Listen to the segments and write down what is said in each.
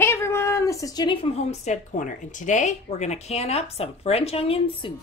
Hey everyone, this is Jinne from Homestead Corner, and today we're going to can up some French onion soup.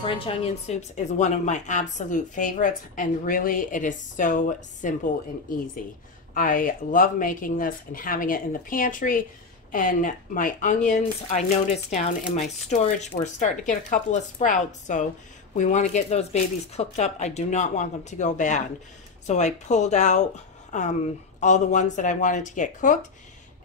French onion soups is one of my absolute favorites, and really it is so simple and easy. I love making this and having it in the pantry and my onions I noticed down in my storage we're starting to get a couple of sprouts so we want to get those babies cooked up. I do not want them to go bad. So I pulled out um, all the ones that I wanted to get cooked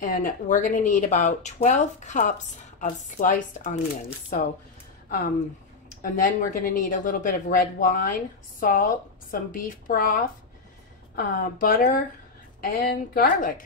and we're going to need about 12 cups of sliced onions. So um, and then we're going to need a little bit of red wine salt some beef broth uh, butter and garlic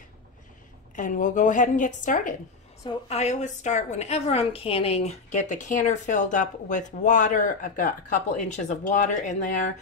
and we'll go ahead and get started. So I always start whenever I'm canning, get the canner filled up with water. I've got a couple inches of water in there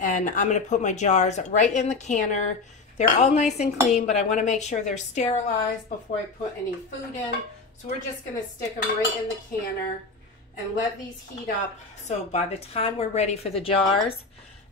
and I'm going to put my jars right in the canner. They're all nice and clean, but I want to make sure they're sterilized before I put any food in. So we're just going to stick them right in the canner and let these heat up. So by the time we're ready for the jars,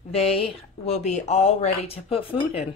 they will be all ready to put food in.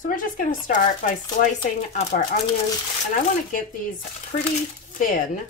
So we're just going to start by slicing up our onions. And I want to get these pretty thin.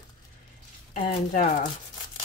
And uh,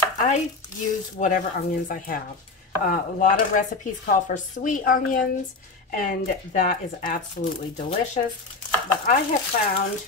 I use whatever onions I have. Uh, a lot of recipes call for sweet onions. And that is absolutely delicious. But I have found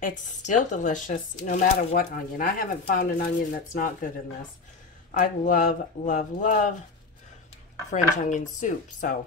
it's still delicious no matter what onion. I haven't found an onion that's not good in this. I love, love, love French onion soup. So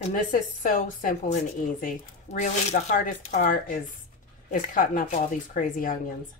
and this is so simple and easy. Really, the hardest part is is cutting up all these crazy onions.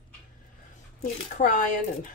You'll be crying and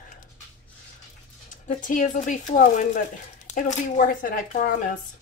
the tears will be flowing, but it'll be worth it, I promise.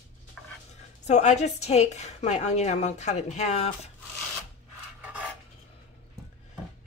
So I just take my onion, I'm going to cut it in half.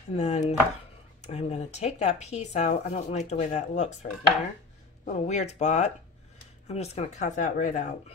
And then I'm going to take that piece out. I don't like the way that looks right there. A little weird spot. I'm just going to cut that right out.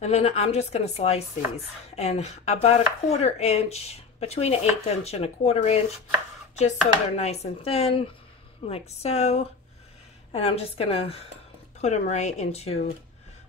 And then I'm just going to slice these. And about a quarter inch, between an eighth inch and a quarter inch, just so they're nice and thin, like so. And I'm just going to put them right into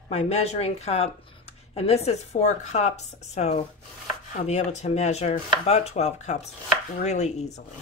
my measuring cup. And this is four cups, so I'll be able to measure about 12 cups really easily.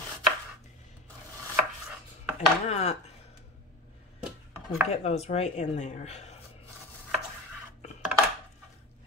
And that, will get those right in there.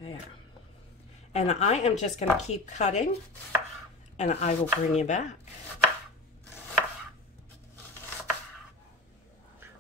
There. And I am just going to keep cutting and I will bring you back.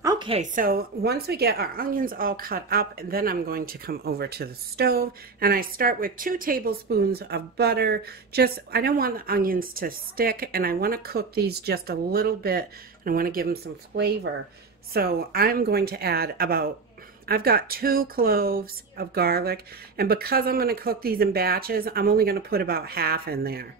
Okay, so once we get our onions all cut up, then I'm going to come over to the stove and I start with two tablespoons of butter. Just, I don't want the onions to stick and I want to cook these just a little bit and I want to give them some flavor. So I'm going to add about I've got two cloves of garlic, and because I'm going to cook these in batches, I'm only going to put about half in there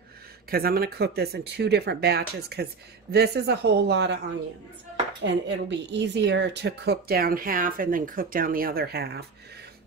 because I'm going to cook this in two different batches because this is a whole lot of onions and it'll be easier to cook down half and then cook down the other half.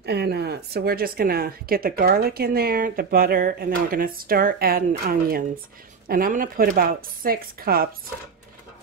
And uh, so we're just going to get the garlic in there, the butter, and then we're going to start adding onions. And I'm going to put about six cups,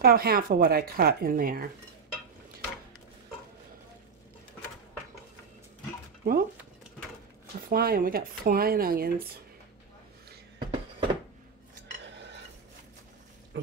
about half of what I cut in there. Well, we're flying. We got flying onions.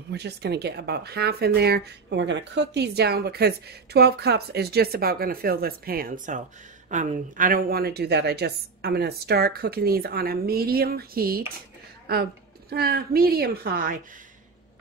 We're just going to get about half in there and we're going to cook these down because 12 cups is just about going to fill this pan. So um, I don't want to do that. I just, I'm going to start cooking these on a medium heat, uh, uh, medium high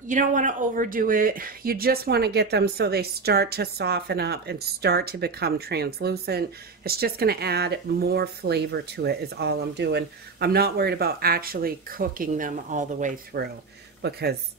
you don't want to overdo it. You just want to get them so they start to soften up and start to become translucent. It's just going to add more flavor to it is all I'm doing. I'm not worried about actually cooking them all the way through because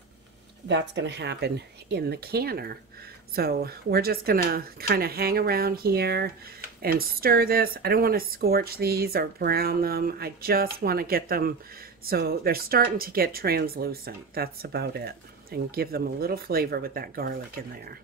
that's going to happen in the canner. So we're just going to kind of hang around here and stir this. I don't want to scorch these or brown them. I just want to get them so they're starting to get translucent. That's about it and give them a little flavor with that garlic in there.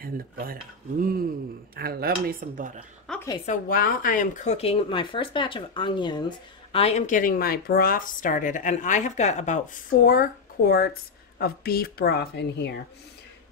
And the butter. Mmm, I love me some butter. Okay, so while I am cooking my first batch of onions, I am getting my broth started. And I have got about four quarts of beef broth in here.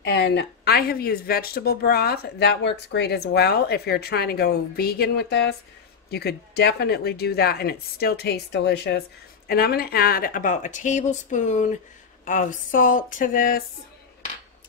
And I have used vegetable broth. That works great as well. If you're trying to go vegan with this, you could definitely do that and it still tastes delicious. And I'm going to add about a tablespoon of salt to this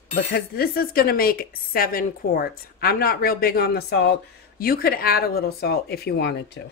because this is going to make seven quarts. I'm not real big on the salt. You could add a little salt if you wanted to.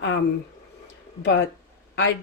Um, but I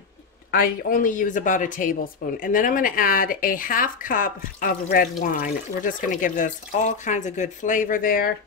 I only use about a tablespoon. And then I'm going to add a half cup of red wine. We're just going to give this all kinds of good flavor there.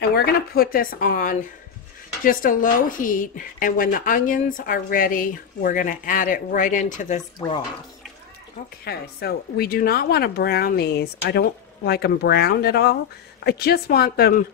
And we're going to put this on just a low heat. And when the onions are ready, we're going to add it right into this broth. Okay, so we do not want to brown these. I don't like them browned at all. I just want them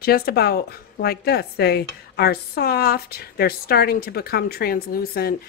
just about like this. They are soft. They're starting to become translucent.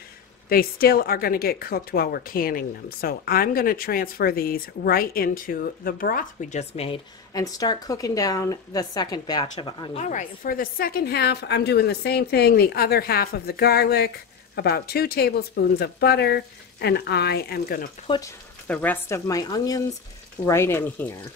They still are going to get cooked while we're canning them. So I'm going to transfer these right into the broth we just made and start cooking down the second batch of onions. All right, for the second half, I'm doing the same thing. The other half of the garlic, about two tablespoons of butter, and I am going to put the rest of my onions right in here.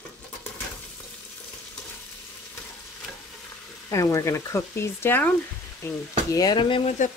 And we're going to cook these down and get them in with the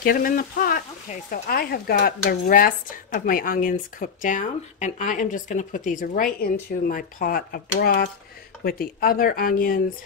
get them in the pot. Okay, so I have got the rest of my onions cooked down and I am just going to put these right into my pot of broth with the other onions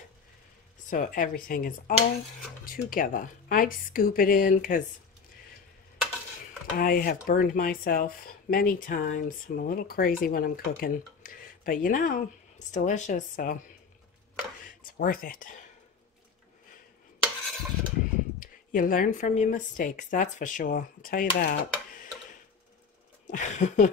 so everything is all together. I scoop it in because I have burned myself many times. I'm a little crazy when I'm cooking, but you know, it's delicious, so it's worth it. You learn from your mistakes, that's for sure. I'll tell you that.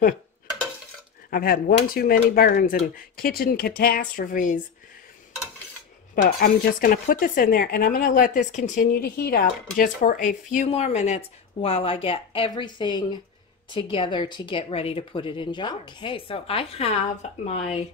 I've had one too many burns and kitchen catastrophes. But I'm just going to put this in there and I'm going to let this continue to heat up just for a few more minutes while I get everything together to get ready to put it in jars. Okay, so I have my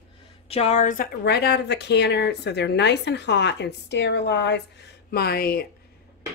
jars right out of the canner so they're nice and hot and sterilized. My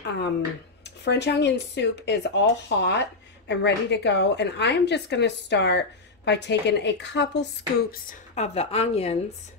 um, French onion soup is all hot and ready to go. And I'm just going to start by taking a couple scoops of the onions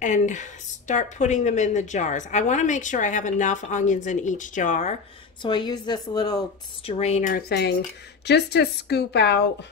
and start putting them in the jars. I want to make sure I have enough onions in each jar. So I use this little strainer thing just to scoop out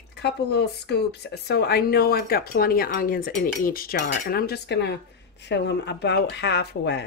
a couple little scoops so I know I've got plenty of onions in each jar. And I'm just going to fill them about halfway.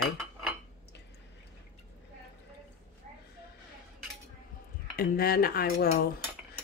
And then I will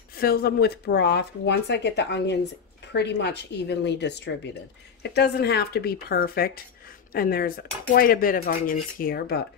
fill them with broth once I get the onions pretty much evenly distributed. It doesn't have to be perfect, and there's quite a bit of onions here, but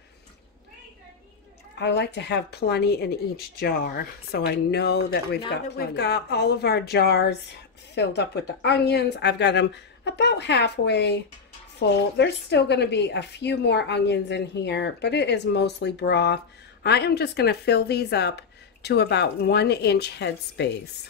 I like to have plenty in each jar, so I know that we've now got that we've got all of our jars filled up with the onions. I've got them about halfway full. There's still going to be a few more onions in here, but it is mostly broth. I am just going to fill these up to about one inch headspace.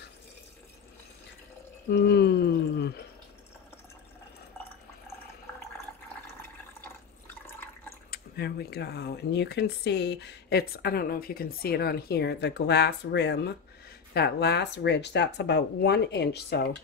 Mmm. There we go. And you can see, it's, I don't know if you can see it on here, the glass rim, that last ridge, that's about one inch. So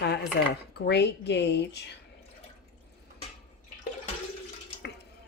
that is a great gauge.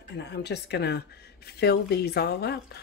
And I'm just going to fill these all up.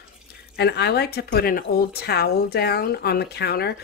And I like to put an old towel down on the counter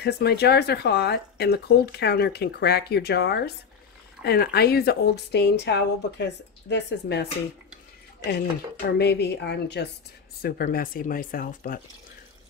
because my jars are hot and the cold counter can crack your jars. And I use an old stain towel because this is messy. And, or maybe I'm just super messy myself, but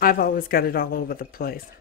I've always got it all over the place.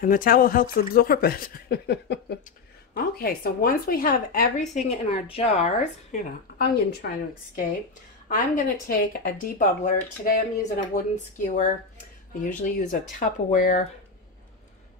And the towel helps absorb it. Okay, so once we have everything in our jars, you know, onion trying to escape, I'm going to take a debubbler. Today I'm using a wooden skewer. I usually use a Tupperware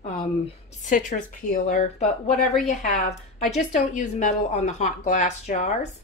um, citrus peeler, but whatever you have. I just don't use metal on the hot glass jars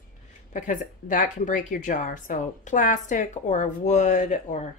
because that can break your jar. So plastic or wood or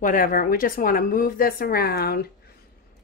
whatever. We just want to move this around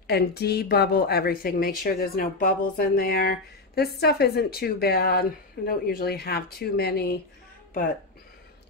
and debubble everything. Make sure there's no bubbles in there. This stuff isn't too bad. I don't usually have too many, but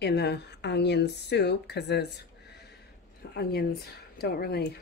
in the onion soup, because there's onions don't really,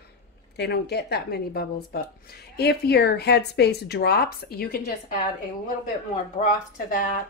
they don't get that many bubbles, but if your headspace drops, you can just add a little bit more broth to that.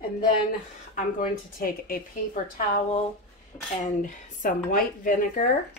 And then I'm going to take a paper towel and some white vinegar.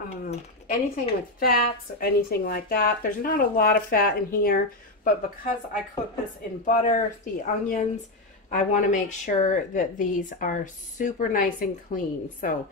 Um, anything with fats or anything like that. There's not a lot of fat in here, but because I cook this in butter, the onions, I want to make sure that these are super nice and clean. So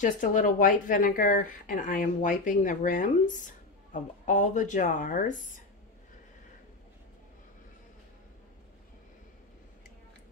just a little white vinegar and I am wiping the rims of all the jars.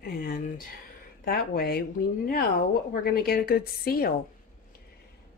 And that way we know we're going to get a good seal.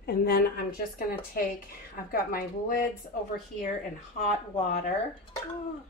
And then I'm just going to take, I've got my lids over here in hot water.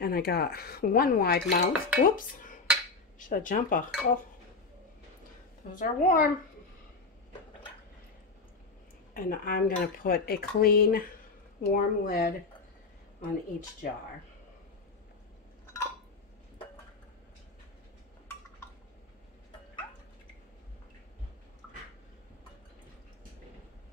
And I got one wide mouth. Whoops. Should I jump off? Oh, those are warm. And I'm going to put a clean, warm lid on each jar.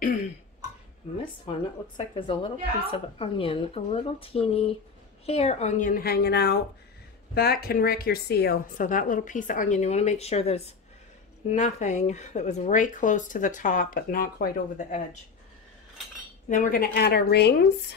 and this one, it looks like there's a little piece of onion, a little teeny hair onion hanging out. That can wreck your seal. So that little piece of onion, you want to make sure there's nothing that was right close to the top, but not quite over the edge. then we're going to add our rings.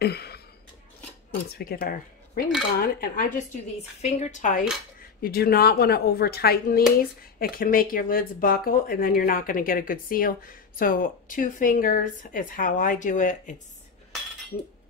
Once we get our rings on, and I just do these finger tight you do not want to over tighten these. It can make your lids buckle and then you're not going to get a good seal. So two fingers is how I do it. It's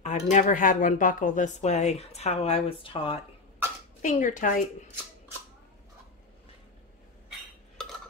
I've never had one buckle this way. It's how I was taught. Finger tight.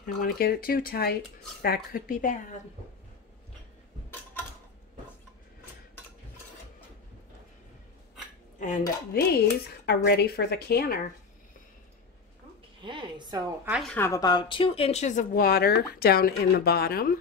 You don't want to get it too tight. That could be bad. And these are ready for the canner. Okay, so I have about two inches of water down in the bottom.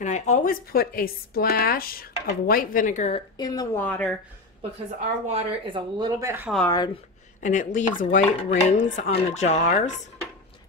And I always put a splash of white vinegar in the water because our water is a little bit hard and it leaves white rings on the jars.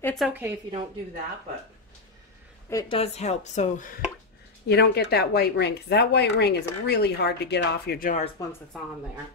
It's okay if you don't do that, but it does help so you don't get that white ring because that white ring is really hard to get off your jars once it's on there.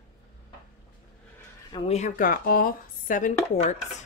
And we have got all seven quarts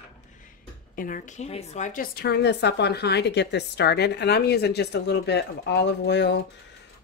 in our can. Okay, so I've just turned this up on high to get this started and I'm using just a little bit of olive oil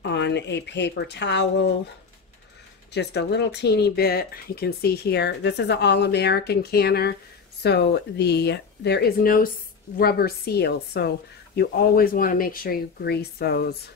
on a paper towel just a little teeny bit. You can see here this is an all-American canner so the there is no rubber seal so you always want to make sure you grease those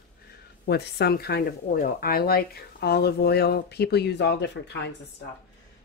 with some kind of oil. I like olive oil. People use all different kinds of stuff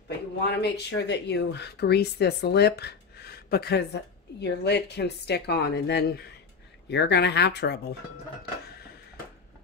but you want to make sure that you grease this lip because your lid can stick on and then you're going to have trouble.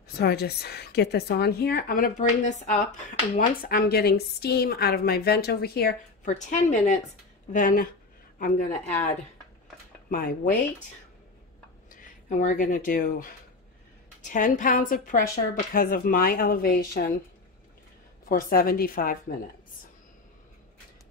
So I just get this on here. I'm going to bring this up and once I'm getting steam out of my vent over here for 10 minutes, then I'm going to add my weight and we're going to do 10 pounds of pressure because of my elevation for 75 minutes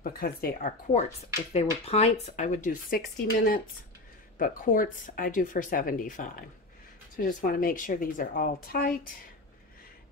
because they are quarts. If they were pints, I would do 60 minutes, but quarts I do for 75. So I just want to make sure these are all tight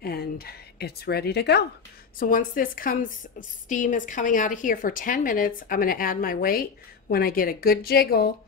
and it's ready to go. So once this comes, steam is coming out of here for 10 minutes, I'm going to add my weight. When I get a good jiggle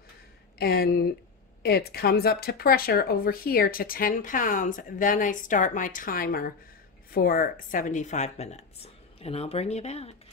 and it comes up to pressure over here to 10 pounds, then I start my timer for 75 minutes. And I'll bring you back.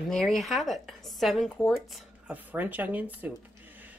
And there you have it, seven quarts of French onion soup.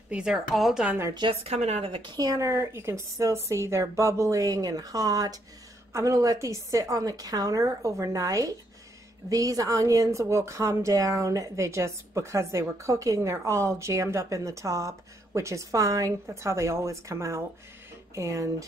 These are all done. They're just coming out of the canner. You can still see they're bubbling and hot. I'm going to let these sit on the counter overnight. These onions will come down. They just, because they were cooking, they're all jammed up in the top, which is fine. That's how they always come out. And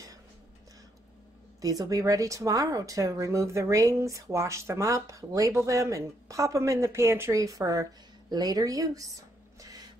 these will be ready tomorrow to remove the rings, wash them up, label them, and pop them in the pantry for later use.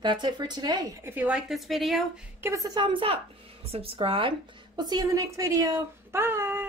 That's it for today. If you like this video, give us a thumbs up. Subscribe. We'll see you in the next video. Bye.